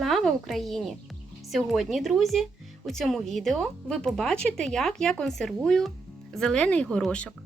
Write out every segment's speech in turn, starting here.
Слава Україні! Сьогодні, друзі, у цьому відео ви побачите, як я консервую зелений горошок.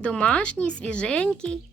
Домашній, свіженький.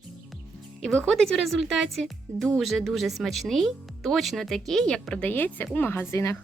І виходить в результаті дуже-дуже смачний, точно такий, як продається у магазинах.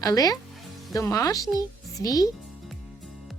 Але домашній, свій,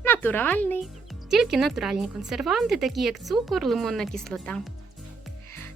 натуральний, тільки натуральні консерванти, такі як цукор, лимонна кислота.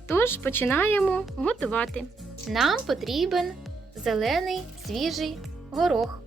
Тож починаємо готувати. Нам потрібен зелений свіжий горох.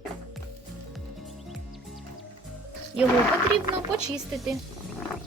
Його потрібно почистити,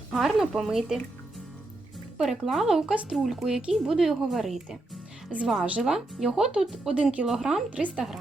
гарно помити. Переклала у каструльку, у якій буду його варити. Зважила його тут 1 кг 300 г.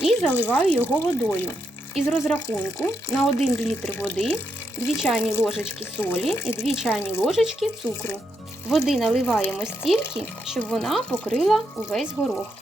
І заливаю його водою. Із розрахунку на 1 літр води 2 чайні ложечки солі і 2 чайні ложечки цукру. Води наливаємо стільки, щоб вона покрила увесь горох.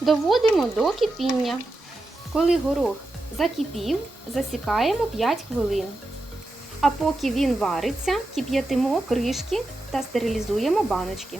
Доводимо до кипіння. Коли горох закипів, засікаємо 5 хвилин. А поки він вариться, кип'ятимо кришки та стерилізуємо баночки.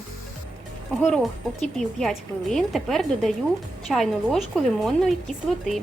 Горох покипів 5 хвилин, тепер додаю чайну ложку лимонної кислоти.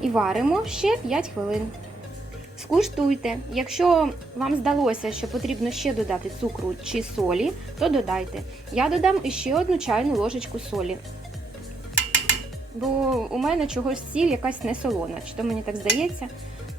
І варимо ще 5 хвилин. Скуштуйте. Якщо вам здалося, що потрібно ще додати цукру чи солі, то додайте. Я додам іще одну чайну ложечку солі. Бо у мене чогось сіль якась не солона, чи то мені так здається.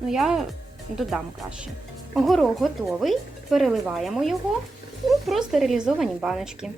Ну я додам краще. Горох готовий. Переливаємо його у простерилізовані баночки.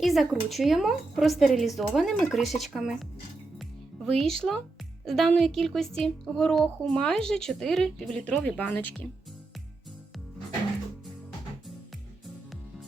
І закручуємо простерилізованими кришечками. Вийшло з даної кількості гороху майже 4 півлітрові баночки.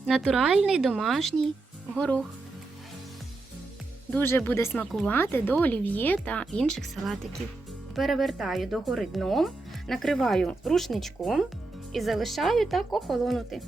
Натуральний домашній горох. Дуже буде смакувати до олів'є та інших салатиків. Перевертаю догори дном, накриваю рушничком і залишаю так охолонути.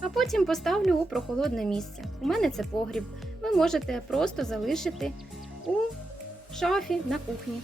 А потім поставлю у прохолодне місце. У мене це погріб. Ви можете просто залишити у шафі на кухні.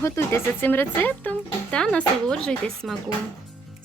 Готуйте за цим рецептом та насолоджуйтесь смаком.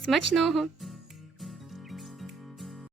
Смачного!